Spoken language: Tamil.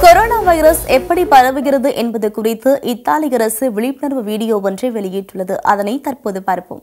கொரோனா வைரஸ் எப்படி பரவுகிறது என்பது குறித்து இத்தாலி அரசு விழிப்புணர்வு வீடியோ ஒன்றை வெளியிட்டுள்ளது. அதனை தற்போது பார்ப்போம்.